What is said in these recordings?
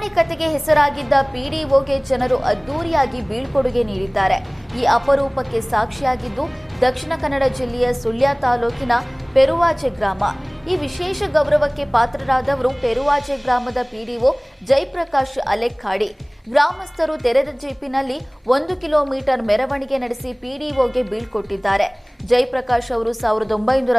ಪ್ರಾಮಾಣಿಕತೆಗೆ ಹೆಸರಾಗಿದ್ದ ಪಿಡಿಒಗೆ ಜನರು ಅದ್ದೂರಿಯಾಗಿ ಬೀಳ್ಕೊಡುಗೆ ನೀಡಿದ್ದಾರೆ. ಈ ಅಪರೂಪಕ್ಕೆ ಸಾಕ್ಷಿಯಾಗಿದ್ದು, ದಕ್ಷಿಣ ಕನ್ನಡ ಜಿಲ್ಲೆಯ ಸುಳ್ಯ ತಾಲೂಕಿನ ಪೆರುವಾಜೆ ಗ್ರಾಮ. ಈ ವಿಶೇಷ ಗೌರವಕ್ಕೆ ಪಾತ್ರರಾದವರು ಪೆರುವಾಜೆ ಗ್ರಾಮದ ಪಿಡಿಒ ಜಯಪ್ರಕಾಶ್ ಅಲೆಕ್ಕಾಡಿ. ಗ್ರಾಮಸ್ಥರು ತೆರೆದ ಜೀಪಿನಲ್ಲಿ ಒಂದು ಕಿಲೋಮೀಟರ್ ಮೆರವಣಿಗೆ ನಡೆಸಿ ಪಿಡಿಒಗೆ ಬೀಳ್ಕೊಟ್ಟಿದ್ದಾರೆ ಜಯಪ್ರಕಾಶ್ ಅವರು ಸಾವಿರದ ಒಂಬೈನೂರ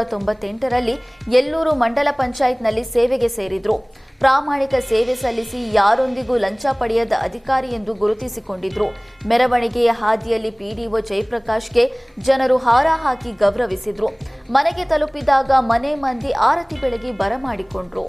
ತೊಂಬತ್ತೆಂಟರಲ್ಲಿ ಎಲ್ಲೂರು ಮಂಡಲ ಪಂಚಾಯತ್ನಲ್ಲಿ ಸೇವೆಗೆ ಸೇರಿದ್ರು. ಪ್ರಾಮಾಣಿಕ ಸೇವೆ ಸಲ್ಲಿಸಿ ಯಾರೊಂದಿಗೂ ಲಂಚ ಪಡೆಯದ ಅಧಿಕಾರಿ ಎಂದು ಗುರುತಿಸಿಕೊಂಡಿದ್ರು. ಮೆರವಣಿಗೆಯ ಹಾದಿಯಲ್ಲಿ ಪಿಡಿಒ ಜಯಪ್ರಕಾಶ್ಗೆ ಜನರು ಹಾರ ಹಾಕಿ ಗೌರವಿಸಿದ್ರು. ಮನೆಗೆ ತಲುಪಿದಾಗ ಮನೆ ಮಂದಿ ಆರತಿ ಬೆಳಗಿ ಬರಮಾಡಿಕೊಂಡ್ರು.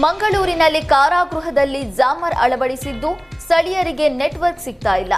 ಮಂಗಳೂರಿನಲ್ಲಿ ಕಾರಾಗೃಹದಲ್ಲಿ ಜಾಮರ್ ಅಳವಡಿಸಿದ್ದು ಸ್ಥಳೀಯರಿಗೆ ನೆಟ್ವರ್ಕ್ ಸಿಗ್ತಾ ಇಲ್ಲ.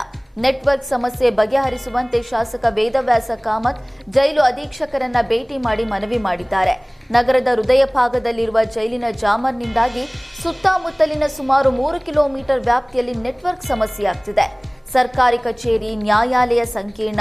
ನೆಟ್ವರ್ಕ್ ಸಮಸ್ಯೆ ಬಗೆಹರಿಸುವಂತೆ ಶಾಸಕ ವೇದವ್ಯಾಸ ಕಾಮತ್ ಜೈಲು ಅಧೀಕ್ಷಕರನ್ನ ಭೇಟಿ ಮಾಡಿ ಮನವಿ ಮಾಡಿದ್ದಾರೆ. ನಗರದ ಹೃದಯ ಭಾಗದಲ್ಲಿರುವ ಜೈಲಿನ ಜಾಮರ್ನಿಂದಾಗಿ ಸುತ್ತಮುತ್ತಲಿನ ಸುಮಾರು ಮೂರು ಕಿಲೋಮೀಟರ್ ವ್ಯಾಪ್ತಿಯಲ್ಲಿ ನೆಟ್ವರ್ಕ್ ಸಮಸ್ಯೆಯಾಗ್ತಿದೆ. ಸರ್ಕಾರಿ ಕಚೇರಿ, ನ್ಯಾಯಾಲಯ ಸಂಕೀರ್ಣ,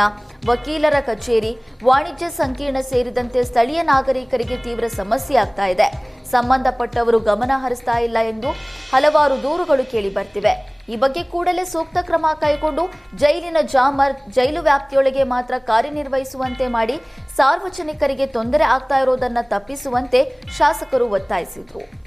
ವಕೀಲರ ಕಚೇರಿ, ವಾಣಿಜ್ಯ ಸಂಕೀರ್ಣ ಸೇರಿದಂತೆ ಸ್ಥಳೀಯ ನಾಗರಿಕರಿಗೆ ತೀವ್ರ ಸಮಸ್ಯೆ ಆಗ್ತಾ ಇದೆ. ಸಂಬಂಧಪಟ್ಟವರು ಗಮನ ಹರಿಸ್ತಾ ಇಲ್ಲ ಎಂದು ಹಲವಾರು ದೂರುಗಳು ಕೇಳಿ ಬರ್ತಿವೆ. ಈ ಬಗ್ಗೆ ಕೂಡಲೇ ಸೂಕ್ತ ಕ್ರಮ ಕೈಗೊಂಡು ಜೈಲಿನ ಜಾಮರ್, ಜೈಲು ವ್ಯಾಪ್ತಿಯೊಳಗೆ ಮಾತ್ರ ಕಾರ್ಯನಿರ್ವಹಿಸುವಂತೆ ಮಾಡಿ ಸಾರ್ವಜನಿಕರಿಗೆ ತೊಂದರೆ ಆಗ್ತಾ ಇರೋದನ್ನು ತಪ್ಪಿಸುವಂತೆ ಶಾಸಕರು ಒತ್ತಾಯಿಸಿದರು.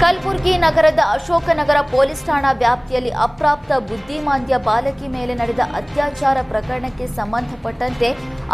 ಕಲಬುರಗಿ ನಗರದ ಅಶೋಕನಗರ ಪೊಲೀಸ್ ಠಾಣಾ ವ್ಯಾಪ್ತಿಯಲ್ಲಿ ಅಪ್ರಾಪ್ತ ಬುದ್ಧಿಮಾಂದ್ಯ ಬಾಲಕಿ ಮೇಲೆ ನಡೆದ ಅತ್ಯಾಚಾರ ಪ್ರಕರಣಕ್ಕೆ ಸಂಬಂಧಪಟ್ಟಂತೆ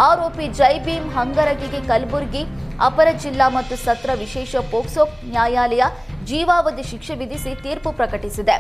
ಆರೋಪಿ ಜೈಭೀಮ್ ಹಂಗರಗಿಗೆ ಕಲಬುರಗಿ, ಅಪರ ಜಿಲ್ಲಾ ಮತ್ತು ಸತ್ರ ವಿಶೇಷ ಪೋಕ್ಸೋ ನ್ಯಾಯಾಲಯ ಜೀವಾವಧಿ ಶಿಕ್ಷೆ ವಿಧಿಸಿ ತೀರ್ಪು ಪ್ರಕಟಿಸಿದೆ.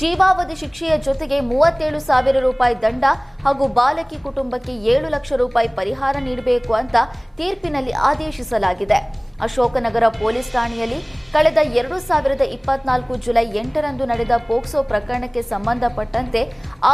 ಜೀವಾವಧಿ ಶಿಕ್ಷೆಯ ಜೊತೆಗೆ ಮೂವತ್ತೇಳು ಸಾವಿರ ರೂಪಾಯಿ ದಂಡ ಹಾಗೂ ಬಾಲಕಿ ಕುಟುಂಬಕ್ಕೆ ಏಳು ಲಕ್ಷ ರೂಪಾಯಿ ಪರಿಹಾರ ನೀಡಬೇಕು ಅಂತ ತೀರ್ಪಿನಲ್ಲಿ ಆದೇಶಿಸಲಾಗಿದೆ. ಅಶೋಕನಗರ ಪೊಲೀಸ್ ಠಾಣೆಯಲ್ಲಿ ಕಳೆದ ಎರಡು ಸಾವಿರದ ಇಪ್ಪತ್ನಾಲ್ಕು ಜುಲೈ ಎಂಟರಂದು ನಡೆದ ಪೋಕ್ಸೋ ಪ್ರಕರಣಕ್ಕೆ ಸಂಬಂಧಪಟ್ಟಂತೆ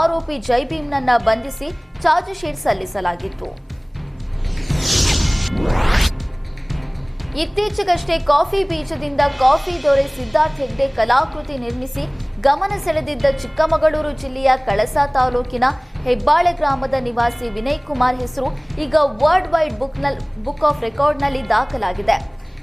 ಆರೋಪಿ ಜೈಭೀಮ್ನನ್ನ ಬಂಧಿಸಿ ಚಾರ್ಜ್ ಶೀಟ್ ಸಲ್ಲಿಸಲಾಗಿತ್ತು. ಇತ್ತೀಚೆಗಷ್ಟೇ ಕಾಫಿ ಬೀಜದಿಂದ ಕಾಫಿ ದೊರೆ ಸಿದ್ಧಾರ್ಥ್ ಹೆಗ್ಡೆ ಕಲಾಕೃತಿ ನಿರ್ಮಿಸಿ ಗಮನ ಸೆಳೆದಿದ್ದ ಚಿಕ್ಕಮಗಳೂರು ಜಿಲ್ಲೆಯ ಕಳಸಾ ತಾಲೂಕಿನ ಹೆಬ್ಬಾಳೆ ಗ್ರಾಮದ ನಿವಾಸಿ ವಿನಯ್ ಕುಮಾರ್ ಹೆಸರು ಈಗ ವರ್ಲ್ಡ್ ವೈಡ್ ಬುಕ್ ಆಫ್ ರೆಕಾರ್ಡ್ನಲ್ಲಿ ದಾಖಲಾಗಿದೆ.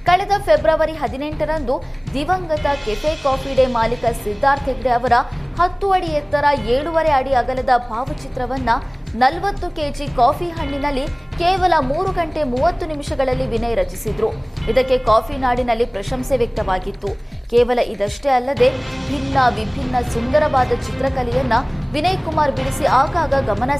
ಕಳೆದ ಫೆಬ್ರವರಿ ಹದಿನೆಂಟರಂದು ದಿವಂಗತ ಕೆಫೆ ಕಾಫಿ ಡೇ ಮಾಲೀಕ ಸಿದ್ಧಾರ್ಥ್ ಹೆಗ್ಡೆ ಅವರ ಹತ್ತು ಅಡಿ ಎತ್ತರ ಏಳೂವರೆ ಅಡಿ ಅಗಲದ ಭಾವಚಿತ್ರವನ್ನ ನಲವತ್ತು ಕೆಜಿ ಕಾಫಿ ಹಣ್ಣಿನಲ್ಲಿ ಕೇವಲ ಮೂರು ಗಂಟೆ ಮೂವತ್ತು ನಿಮಿಷಗಳಲ್ಲಿ ವಿನಯ್ ರಚಿಸಿದ್ರು. ಇದಕ್ಕೆ ಕಾಫಿ ನಾಡಿನಲ್ಲಿ ಪ್ರಶಂಸೆ ವ್ಯಕ್ತವಾಗಿತ್ತು. ಕೇವಲ ಇದಷ್ಟೇ ಅಲ್ಲದೆ, ಭಿನ್ನ ವಿಭಿನ್ನ ಸುಂದರವಾದ ಚಿತ್ರಕಲೆಯನ್ನ ವಿನಯ್ ಕುಮಾರ್ ಬಿಡಿಸಿ ಆಗಾಗ ಗಮನ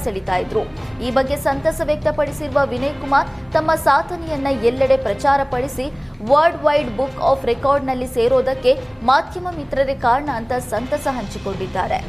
ಸೆಳೀತಾ ಇದ್ರು. ಈ ಬಗ್ಗೆ ಸಂತಸ ವ್ಯಕ್ತಪಡಿಸಿರುವ ವಿನಯ್ ಕುಮಾರ್ ತಮ್ಮ ಸಾಧನೆಯನ್ನ ಎಲ್ಲೆಡೆ ಪ್ರಚಾರಪಡಿಸಿ ವರ್ಲ್ಡ್ ವೈಡ್ ಬುಕ್ ಆಫ್ ರೆಕಾರ್ಡ್ನಲ್ಲಿ ಸೇರೋದಕ್ಕೆ ಮಾಧ್ಯಮ ಮಿತ್ರರೇ ಕಾರಣ ಅಂತ ಸಂತಸ ಹಂಚಿಕೊಂಡಿದ್ದಾರೆ.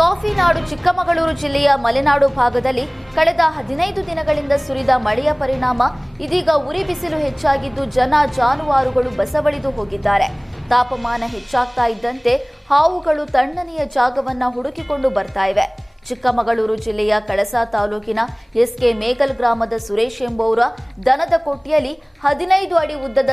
ಕಾಫಿ ನಾಡು ಚಿಕ್ಕಮಗಳೂರು ಜಿಲ್ಲೆಯ ಮಲೆನಾಡು ಭಾಗದಲ್ಲಿ ಕಳೆದ ಹದಿನೈದು ದಿನಗಳಿಂದ ಸುರಿದ ಮಳೆಯ ಪರಿಣಾಮ ಇದೀಗ ಉರಿ ಬಿಸಿಲು ಹೆಚ್ಚಾಗಿದ್ದು ಜನ ಜಾನುವಾರುಗಳು ಬಸವಳಿದು ಹೋಗಿದ್ದಾರೆ. ತಾಪಮಾನ ಹೆಚ್ಚಾಗ್ತಾ ಇದ್ದಂತೆ ಹಾವುಗಳು ತಣ್ಣನೆಯ ಜಾಗವನ್ನ ಹುಡುಕಿಕೊಂಡು ಬರ್ತಾ ಇವೆ. ಚಿಕ್ಕಮಗಳೂರು ಜಿಲ್ಲೆಯ ಕಳಸಾ ತಾಲೂಕಿನ ಎಸ್ಕೆ ಮೇಗಲ್ ಗ್ರಾಮದ ಸುರೇಶ್ ಎಂಬುವರ ದನದ ಕೊಟ್ಟಿಯಲ್ಲಿ ಹದಿನೈದು ಅಡಿ ಉದ್ದದ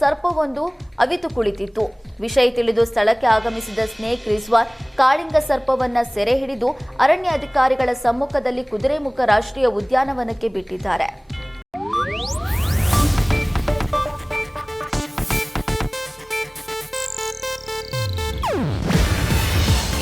ಸರ್ಪವೊಂದು ಅವಿತು ಕುಳಿತಿತ್ತು. ವಿಷಯ ತಿಳಿದು ಸ್ಥಳಕ್ಕೆ ಆಗಮಿಸಿದ ಸ್ನೇಕ್ ರಿಜ್ವಾನ್ ಕಾಳಿಂಗ ಸರ್ಪವನ್ನ ಸೆರೆ ಹಿಡಿದು ಅರಣ್ಯ ಅಧಿಕಾರಿಗಳ ಸಮ್ಮುಖದಲ್ಲಿ ಕುದುರೆಮುಖ ರಾಷ್ಟ್ರೀಯ ಉದ್ಯಾನವನಕ್ಕೆ ಬಿಟ್ಟಿದ್ದಾರೆ.